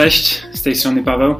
Cześć, z tej strony Paweł.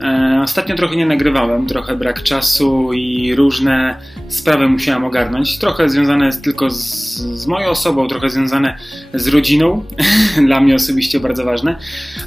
E, ostatnio trochę nie nagrywałem, trochę brak czasu i różne sprawy musiałem ogarnąć. Trochę związane tylko z, z moją osobą, trochę związane z rodziną. Dla mnie osobiście bardzo ważne.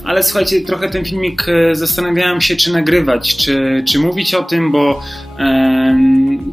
Ale słuchajcie, trochę ten filmik e, zastanawiałem się, czy nagrywać, czy, czy mówić o tym, bo e,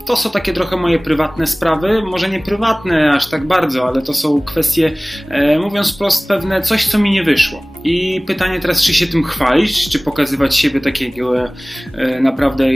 to są takie trochę moje prywatne sprawy. Może nie prywatne aż tak bardzo, ale to są kwestie, e, mówiąc wprost, pewne coś, co mi nie wyszło. I pytanie teraz, czy się tym chwalić, czy pokazywać siebie takiego e, naprawdę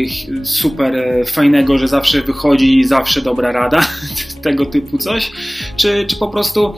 super e, fajnego, że zawsze wychodzi i zawsze dobra rada, tego typu coś, czy, czy po prostu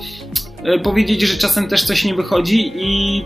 e, powiedzieć, że czasem też coś nie wychodzi i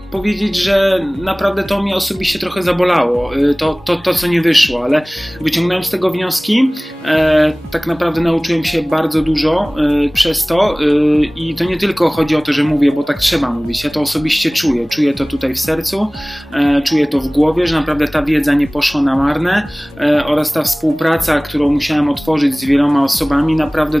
powiedzieć, że naprawdę to mnie osobiście trochę zabolało, y, to, to, to co nie wyszło, ale wyciągnąłem z tego wnioski, e, tak naprawdę nauczyłem się bardzo dużo e, przez to e, i to nie tylko chodzi o to, że mówię, bo tak trzeba mówić, ja to osobiście czuję, czuję to tutaj w sercu, e, czuję to w głowie, że naprawdę ta wiedza nie poszła na marne e, oraz ta współpraca, którą musiałem otworzyć z wieloma osobami, naprawdę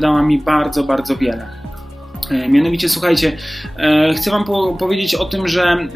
dała mi bardzo, bardzo wiele. E, mianowicie, słuchajcie, e, chcę Wam po powiedzieć o tym, że e,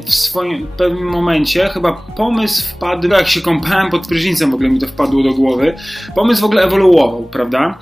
w swoim pewnym momencie chyba pomysł wpadł, jak się kąpałem pod prysznicem, w ogóle mi to wpadło do głowy. Pomysł w ogóle ewoluował, prawda?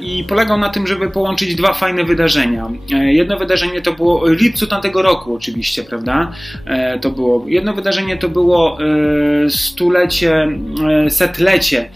I polegał na tym, żeby połączyć dwa fajne wydarzenia. Jedno wydarzenie to było w lipcu tamtego roku, oczywiście, prawda? To było jedno wydarzenie to było stulecie, setlecie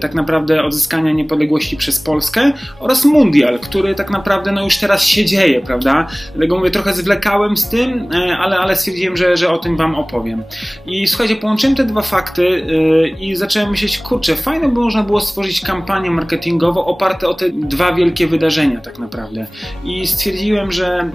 tak naprawdę odzyskania niepodległości przez Polskę oraz mundial, który tak naprawdę no już teraz się dzieje, prawda? Dlatego mówię, trochę zwlekałem z tym, e, ale, ale stwierdziłem, że, że o tym Wam opowiem. I słuchajcie, połączyłem te dwa fakty e, i zacząłem myśleć, kurczę, fajne by można było stworzyć kampanię marketingową oparte o te dwa wielkie wydarzenia tak naprawdę. I stwierdziłem, że e,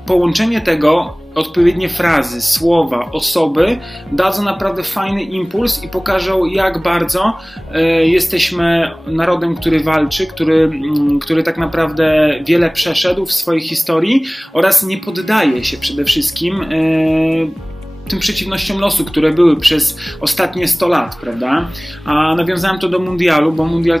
połączenie tego odpowiednie frazy, słowa, osoby dadzą naprawdę fajny impuls i pokażą, jak bardzo e, jesteśmy narodem, który walczy, który, mm, który tak naprawdę wiele przeszedł w swojej historii oraz nie poddaje się przede wszystkim e, tym przeciwnościom losu, które były przez ostatnie 100 lat, prawda? A nawiązałem to do mundialu, bo mundial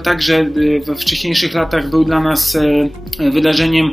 także e, we wcześniejszych latach był dla nas wydarzeniem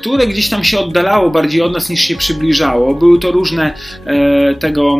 które gdzieś tam się oddalało bardziej od nas niż się przybliżało. Były to różne e, tego,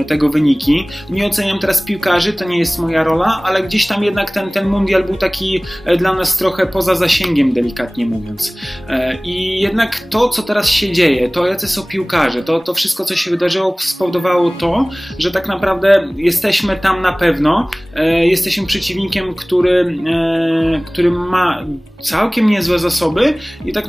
e, tego wyniki. Nie oceniam teraz piłkarzy, to nie jest moja rola, ale gdzieś tam jednak ten, ten mundial był taki e, dla nas trochę poza zasięgiem, delikatnie mówiąc. E, I jednak to, co teraz się dzieje, to jacy są piłkarze, to, to wszystko, co się wydarzyło, spowodowało to, że tak naprawdę jesteśmy tam na pewno. E, jesteśmy przeciwnikiem, który, e, który ma całkiem niezłe zasoby i tak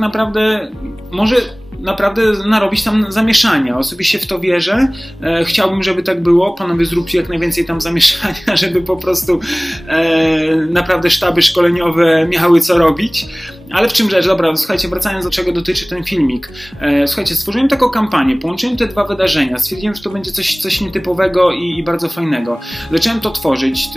naprawdę może naprawdę narobić tam zamieszania. Osobiście w to wierzę. E, chciałbym, żeby tak było. Panowie, zróbcie jak najwięcej tam zamieszania, żeby po prostu e, naprawdę sztaby szkoleniowe miały co robić. Ale w czym rzecz? Dobra, słuchajcie, wracając do czego dotyczy ten filmik. E, słuchajcie, stworzyłem taką kampanię, połączyłem te dwa wydarzenia, stwierdziłem, że to będzie coś, coś nietypowego i, i bardzo fajnego. Zacząłem to tworzyć,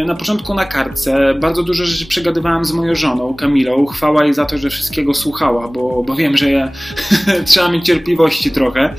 e, na początku na kartce, bardzo dużo rzeczy przegadywałem z moją żoną, Kamilą, chwała jej za to, że wszystkiego słuchała, bo, bo wiem, że trzeba mieć cierpliwości trochę.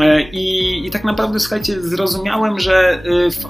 E, I, I, tak naprawdę, słuchajcie, zrozumiałem, że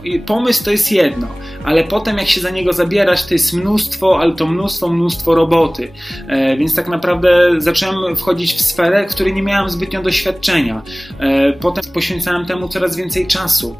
y, pomysł to jest jedno, ale potem jak się za niego zabierać, to jest mnóstwo, ale to mnóstwo, mnóstwo roboty. E, więc tak naprawdę zacząłem wchodzić w sferę, której nie miałem zbytnio doświadczenia. E, potem poświęcałem temu coraz więcej czasu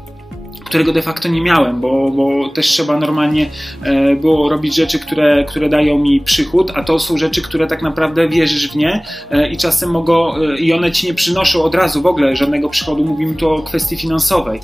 którego de facto nie miałem, bo, bo też trzeba normalnie e, było robić rzeczy, które, które dają mi przychód, a to są rzeczy, które tak naprawdę wierzysz w nie e, i czasem mogą, e, i one ci nie przynoszą od razu w ogóle żadnego przychodu, mówimy tu o kwestii finansowej.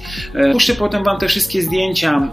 Puszczę potem wam te wszystkie zdjęcia,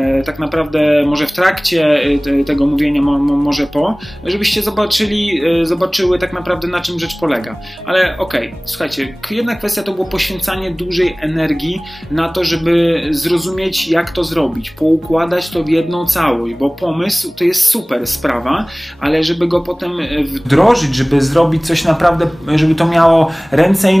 tak naprawdę może w trakcie te, tego mówienia, mo, mo, może po, żebyście zobaczyli, zobaczyły tak naprawdę na czym rzecz polega. Ale okej, okay, słuchajcie, jedna kwestia to było poświęcanie dużej energii na to, żeby zrozumieć zrozumieć, jak to zrobić, poukładać to w jedną całość, bo pomysł to jest super sprawa, ale żeby go potem e, wdrożyć, żeby zrobić coś naprawdę, żeby to miało ręce i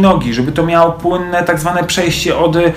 nogi, żeby to miało płynne tak zwane przejście od e,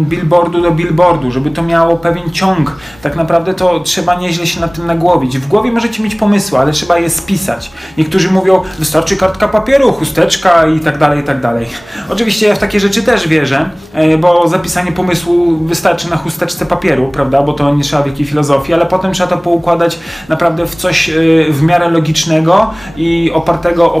billboardu do billboardu, żeby to miało pewien ciąg, tak naprawdę to trzeba nieźle się nad tym nagłowić. W głowie możecie mieć pomysły, ale trzeba je spisać. Niektórzy mówią, wystarczy kartka papieru, chusteczka i tak dalej, i tak dalej. Oczywiście ja w takie rzeczy też wierzę, e, bo zapisanie pomysłu wystarczy na chusteczce papieru, prawda, bo to nie trzeba wielkiej filozofii, ale potem trzeba to poukładać naprawdę w coś w miarę logicznego i opartego o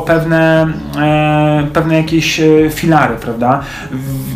pewne, pewne jakieś filary, prawda.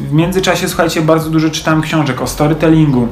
W międzyczasie, słuchajcie, bardzo dużo czytałem książek o storytellingu,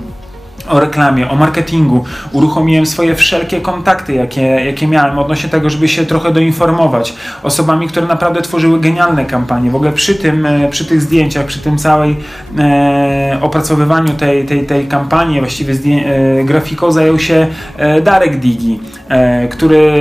o reklamie, o marketingu. Uruchomiłem swoje wszelkie kontakty, jakie, jakie miałem odnośnie tego, żeby się trochę doinformować osobami, które naprawdę tworzyły genialne kampanie. W ogóle przy tym, e, przy tych zdjęciach, przy tym całej e, opracowywaniu tej, tej, tej kampanii, właściwie e, grafiką zajął się e, Darek Digi, e, który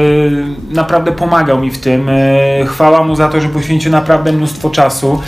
naprawdę pomagał mi w tym. E, chwała mu za to, że poświęcił naprawdę mnóstwo czasu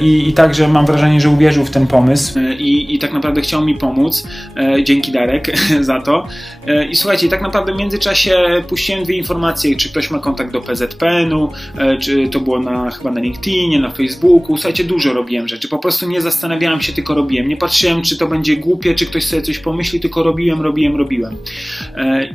i, i także mam wrażenie, że uwierzył w ten pomysł i, i tak naprawdę chciał mi pomóc. E, dzięki Darek za to. E, I słuchajcie, tak naprawdę w międzyczasie puściłem dwie informacje, czy ktoś ma kontakt do PZPN-u, e, czy to było na, chyba na LinkedInie, na Facebooku. Słuchajcie, dużo robiłem rzeczy. Po prostu nie zastanawiałem się, tylko robiłem. Nie patrzyłem, czy to będzie głupie, czy ktoś sobie coś pomyśli, tylko robiłem, robiłem, robiłem.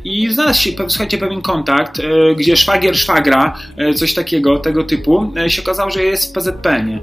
I znalazł się, słuchajcie, pewien kontakt, gdzie szwagier szwagra, coś takiego, tego typu, się okazało, że jest w PZPN-ie.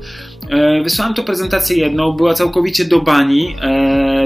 Wysłałem to prezentację jedną, była całkowicie do bani.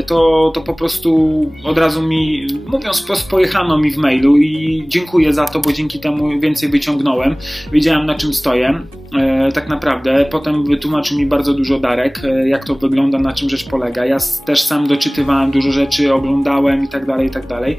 To, to po prostu prostu od razu mi, mówiąc wprost, pojechano mi w mailu i dziękuję za to, bo dzięki temu więcej wyciągnąłem. Wiedziałem na czym stoję. E, tak naprawdę. Potem wytłumaczył mi bardzo dużo Darek, e, jak to wygląda, na czym rzecz polega. Ja też sam doczytywałem dużo rzeczy, oglądałem i tak dalej, i tak dalej,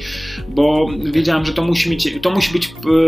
bo wiedziałem, że to musi, mieć, to musi być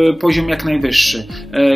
e, poziom jak najwyższy,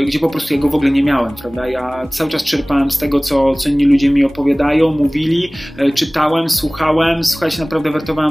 gdzie po prostu ja go w ogóle nie miałem, prawda? Ja cały czas czerpałem z tego, co, co inni ludzie mi opowiadają, mówili, czytałem, słuchałem. Słuchajcie, naprawdę wertowałem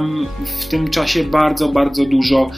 w tym czasie bardzo, bardzo dużo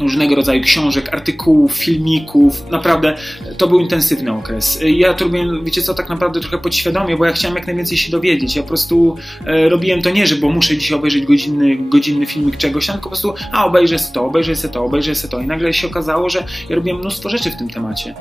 różnego rodzaju książek, artykułów, filmików. Naprawdę to był intensywny okres. Ja to robiłem, wiecie co, tak naprawdę trochę podświadomie, bo ja chciałem jak najwięcej się dowiedzieć. Ja po prostu e, robiłem to nie, że bo muszę dzisiaj obejrzeć godzinny, godzinny filmik czegoś, tylko po prostu a obejrzę sobie to, obejrzę sobie to, obejrzę sobie to. I nagle się okazało, że ja robiłem mnóstwo rzeczy w tym temacie.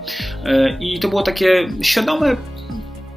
E, I to było takie świadome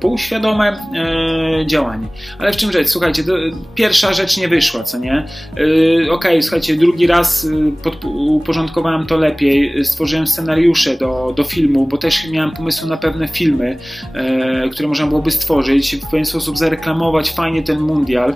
półświadome e, działanie. Ale w czym rzecz? Słuchajcie, to, pierwsza rzecz nie wyszła, co nie? E, Okej, okay, słuchajcie, drugi raz e, pod, uporządkowałem to lepiej, stworzyłem scenariusze do, do filmu, bo też miałem pomysły na pewne filmy, e, które można byłoby stworzyć, w pewien sposób zareklamować fajnie ten mundial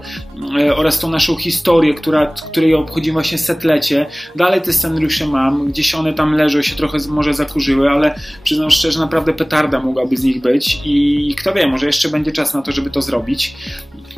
e, oraz tą naszą historię, która, której obchodzimy właśnie setlecie. Dalej te scenariusze mam, gdzieś one tam leżą, się trochę może zakurzyły, ale przyznam szczerze, naprawdę petarda mogłaby z nich być i kto wie, wie, może jeszcze będzie czas na to, żeby to zrobić.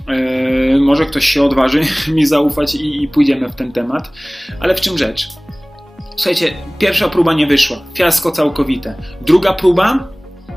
Yy, może ktoś się odważy mi zaufać i, i pójdziemy w ten temat. Ale w czym rzecz? Słuchajcie, pierwsza próba nie wyszła. Fiasko całkowite. Druga próba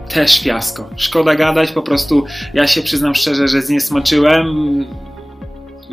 też fiasko. Szkoda gadać, po prostu ja się przyznam szczerze, że zniesmaczyłem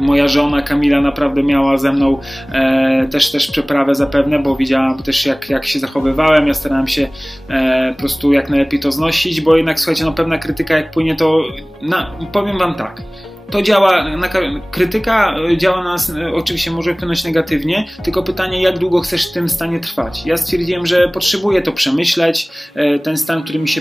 moja żona Kamila naprawdę miała ze mną e, też, też przeprawę zapewne, bo widziała też jak, jak się zachowywałem, ja starałem się e, po prostu jak najlepiej to znosić, bo jednak słuchajcie, no pewna krytyka jak płynie to, na, powiem wam tak, to działa, na, krytyka e, działa na nas, e, oczywiście może wpłynąć negatywnie, tylko pytanie, jak długo chcesz w tym stanie trwać. Ja stwierdziłem, że potrzebuję to przemyśleć, e, ten stan, który mi się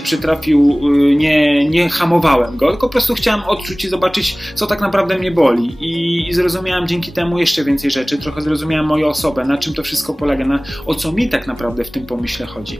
przytrafił, nie, nie hamowałem go, tylko po prostu chciałem odczuć i zobaczyć, co tak naprawdę mnie boli. I, i zrozumiałem dzięki temu jeszcze więcej rzeczy, trochę zrozumiałem moją osobę, na czym to wszystko polega, na, o co mi tak naprawdę w tym pomyśle chodzi.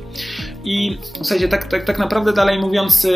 I w zasadzie tak, tak, tak naprawdę dalej mówiąc,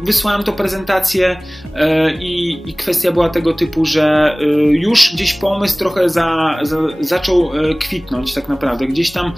wysłałem to prezentację e, i, i, kwestia była tego typu, że e, już gdzieś pomysł trochę za, za, zaczął e, kwitnąć tak naprawdę. Gdzieś tam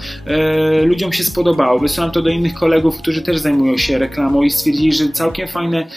ludziom się spodobało. Wysłałem to do innych kolegów, którzy też zajmują się reklamą i stwierdzili, że całkiem fajne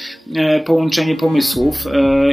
połączenie pomysłów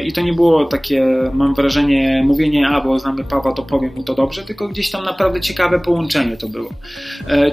i to nie było takie, mam wrażenie, mówienie, a bo znamy Pawła, to powiem mu to dobrze, tylko gdzieś tam naprawdę ciekawe połączenie to było.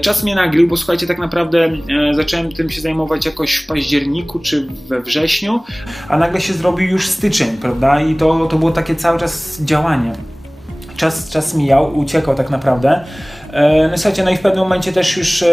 Czas mnie naglił, bo słuchajcie, tak naprawdę zacząłem tym się zajmować jakoś w październiku czy we wrześniu, a nagle się zrobił już styczeń, prawda? I to, to było takie cały czas działanie. Czas, czas mijał, uciekał tak naprawdę. E, no słuchajcie, no i w pewnym momencie też już e,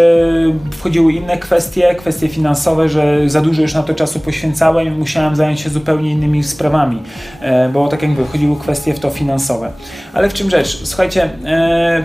wchodziły inne kwestie, kwestie finansowe, że za dużo już na to czasu poświęcałem i musiałem zająć się zupełnie innymi sprawami, e, bo tak jak mówię, chodziły kwestie w to finansowe. Ale w czym rzecz? Słuchajcie,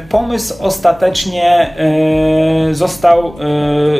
pomysł ostatecznie został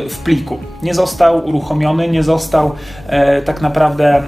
w pliku. Nie został uruchomiony, nie został tak naprawdę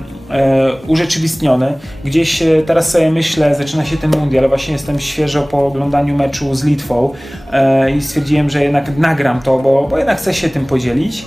urzeczywistniony. Gdzieś teraz sobie myślę, zaczyna się ten mundial, właśnie jestem świeżo po oglądaniu meczu z Litwą i stwierdziłem, że jednak nagram to, bo, bo jednak chcę się tym podzielić.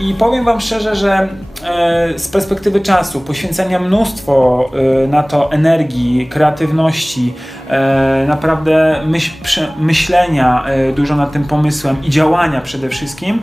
I powiem Wam szczerze, że e, z perspektywy czasu, poświęcenia mnóstwo e, na to energii, kreatywności, e, naprawdę myśl, myślenia dużo nad tym pomysłem i działania przede wszystkim,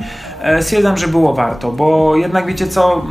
stwierdzam, że było warto, bo jednak wiecie co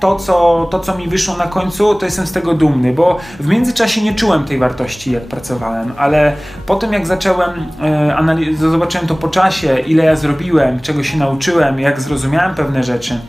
to co, to, co mi wyszło na końcu, to jestem z tego dumny, bo w międzyczasie nie czułem tej wartości, jak pracowałem, ale po tym, jak zacząłem, e, zobaczyłem to po czasie, ile ja zrobiłem, czego się nauczyłem, jak zrozumiałem pewne rzeczy,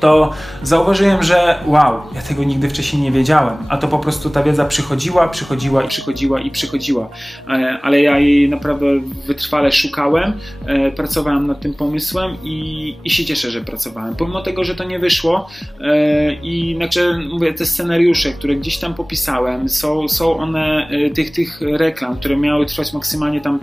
to zauważyłem, że wow, ja tego nigdy wcześniej nie wiedziałem, a to po prostu ta wiedza przychodziła, przychodziła i przychodziła i przychodziła, e, ale ja jej naprawdę wytrwale szukałem, e, pracowałem nad tym pomysłem i, i się cieszę, że pracowałem. Pomimo tego, że to nie wyszło e, i znaczy, mówię, te scenariusze, które gdzieś tam popisałem, są, są one tych, tych reklam, które miały trwać maksymalnie tam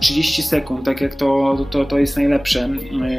15-30 sekund, tak jak to, to, to jest najlepsze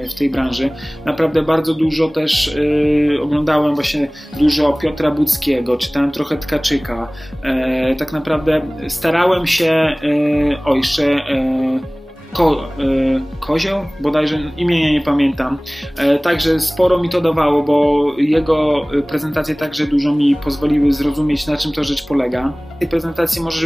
w tej branży. Naprawdę bardzo dużo też y, oglądałem właśnie dużo Piotra Budzkiego, czytałem trochę Tkaczyka. E, tak naprawdę starałem się, y, o jeszcze y, Ko, y, Kozioł, bodajże imienia nie pamiętam. E, także sporo mi to dawało, bo jego prezentacje także dużo mi pozwoliły zrozumieć, na czym to rzecz polega. Z tej prezentacji możesz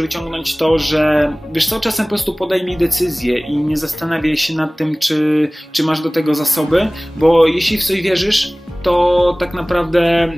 wyciągnąć to, że wiesz co, czasem po prostu podejmij decyzję i nie zastanawiaj się nad tym, czy, czy masz do tego zasoby, bo jeśli w coś wierzysz, to tak naprawdę e,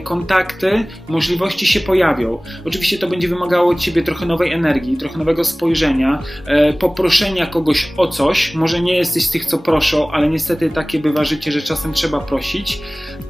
kontakty, możliwości się pojawią. Oczywiście to będzie wymagało od ciebie trochę nowej energii, trochę nowego spojrzenia, e, poproszenia kogoś o coś. Może nie jesteś z tych, co proszą, ale niestety takie bywa życie, że czasem trzeba prosić.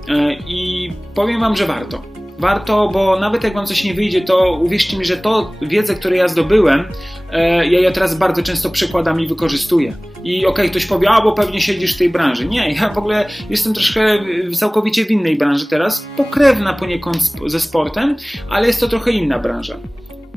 E, I powiem Wam, że warto warto, bo nawet jak wam coś nie wyjdzie, to uwierzcie mi, że to wiedzę, którą ja zdobyłem, e, ja ją teraz bardzo często przekładam i wykorzystuję. I okej, okay, ktoś powie, a bo pewnie siedzisz w tej branży. Nie, ja w ogóle jestem troszkę całkowicie w innej branży teraz, pokrewna poniekąd ze sportem, ale jest to trochę inna branża.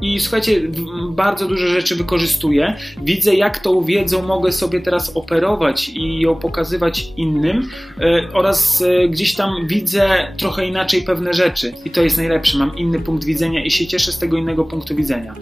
I słuchajcie, bardzo dużo rzeczy wykorzystuję. Widzę, jak tą wiedzą mogę sobie teraz operować i ją pokazywać innym, e, oraz e, gdzieś tam widzę trochę inaczej pewne rzeczy. I to jest najlepsze. Mam inny punkt widzenia i się cieszę z tego innego punktu widzenia.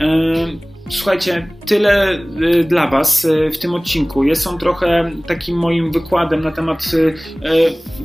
E, Słuchajcie, tyle y, dla Was y, w tym odcinku. Jest on trochę takim moim wykładem na temat. Y,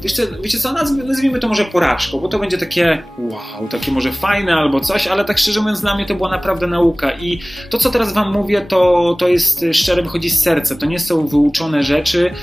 wiecie, wiecie co, nazwijmy to może porażką, bo to będzie takie wow, takie może fajne albo coś, ale tak szczerze mówiąc, dla mnie to była naprawdę nauka. I to, co teraz Wam mówię, to, to jest szczere, wychodzi z serca. To nie są wyuczone rzeczy,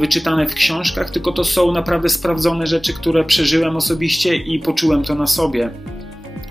wyczytane w książkach, tylko to są naprawdę sprawdzone rzeczy, które przeżyłem osobiście i poczułem to na sobie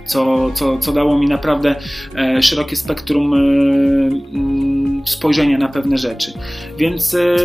co, co, co dało mi naprawdę e, szerokie spektrum e, spojrzenia na pewne rzeczy. Więc e,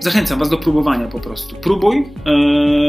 zachęcam Was do próbowania po prostu. Próbuj,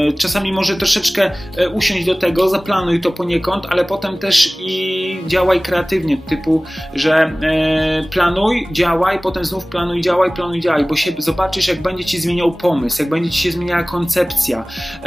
e, czasami może troszeczkę e, usiąść do tego, zaplanuj to poniekąd, ale potem też i działaj kreatywnie, typu, że e, planuj, działaj, potem znów planuj, działaj, planuj, działaj, bo się zobaczysz, jak będzie Ci zmieniał pomysł, jak będzie Ci się zmieniała koncepcja.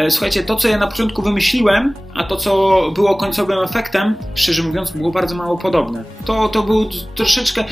Słuchajcie, to, co ja na początku wymyśliłem, a to, co było końcowym efektem, szczerze mówiąc, było bardzo mało podobne. To, to był troszeczkę,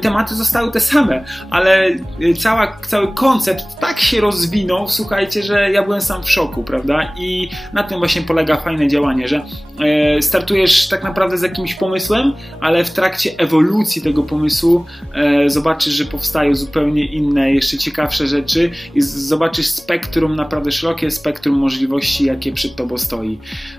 tematy zostały te same, ale cała, cały koncept tak się rozwinął, słuchajcie, że ja byłem sam w szoku, prawda? I na tym właśnie polega fajne działanie, że e, startujesz tak naprawdę z jakimś pomysłem, ale w trakcie ewolucji tego pomysłu e, zobaczysz, że powstają zupełnie inne, jeszcze ciekawsze rzeczy i zobaczysz spektrum, naprawdę szerokie spektrum możliwości, jakie przed tobą stoi.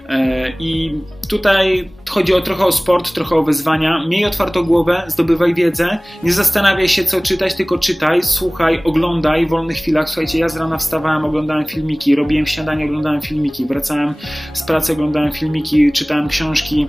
E, I tutaj chodzi o trochę o sport, trochę o wyzwania. Miej otwartą głowę, zdobywaj wiedzę, nie zastanawiaj się, co czytać, tylko czytaj, słuchaj, oglądaj wolnych chwilach. Słuchajcie, ja z rana wstawałem, oglądałem filmiki, robiłem śniadanie, oglądałem filmiki, wracałem z pracy, oglądałem filmiki, czytałem książki.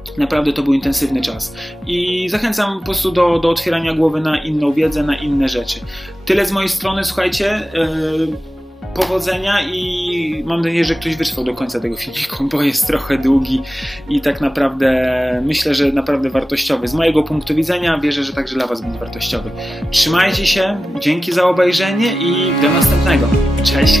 Naprawdę to był intensywny czas. I zachęcam po prostu do, do otwierania głowy na inną wiedzę, na inne rzeczy. Tyle z mojej strony, słuchajcie. Yy powodzenia i mam nadzieję, że ktoś wytrwał do końca tego filmiku, bo jest trochę długi i tak naprawdę myślę, że naprawdę wartościowy. Z mojego punktu widzenia wierzę, że także dla Was będzie wartościowy. Trzymajcie się, dzięki za obejrzenie i do następnego. Cześć,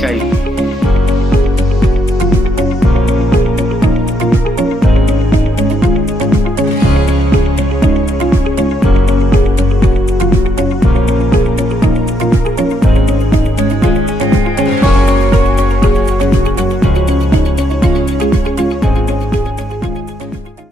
hej!